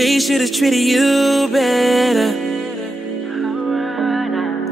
They should've treated you better.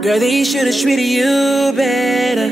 Girl, they should've treated you better.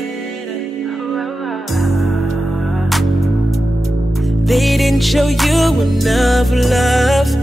They didn't show you enough love.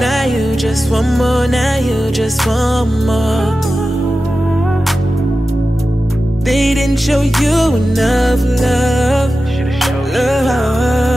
Now you just want more, now you just want more. They didn't show you enough love. Love.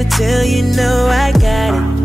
Gotta tell you, know I got it.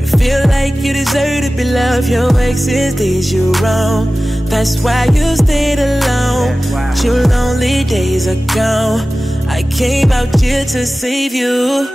You feel like you deserve to be loved. Your exes did you wrong. That's why you stayed alone. Your lonely days are gone. I came out here to save you.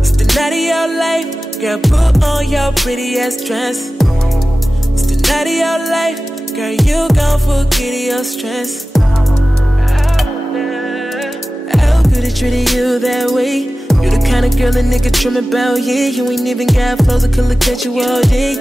It's the night of your life. Girl, put on your pretty ass dress. It's the night of your life. Girl, you gon' forget your stress. Could it treated you that way? You the kind of girl a nigga dream about, yeah. You ain't even got flows that could look at you all day.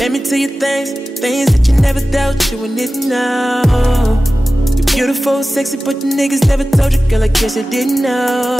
Let me tell you things, things that you never doubt, you would need to know. You're beautiful, sexy, but the niggas never told you, girl. I guess you didn't know.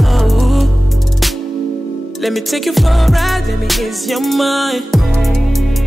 Let me take you for a ride, let me ease your mind.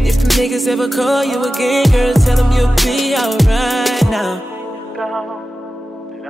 If the niggas ever call you again, girl, tell them you'll be alright now. You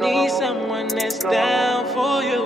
need someone that's down for you.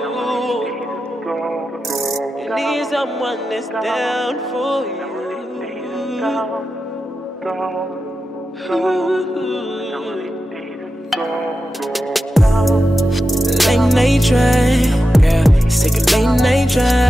You need someone that's down for you. Late night drive, yeah. Let's take a late night drive,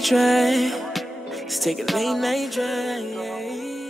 night drive, let's take a late night drive.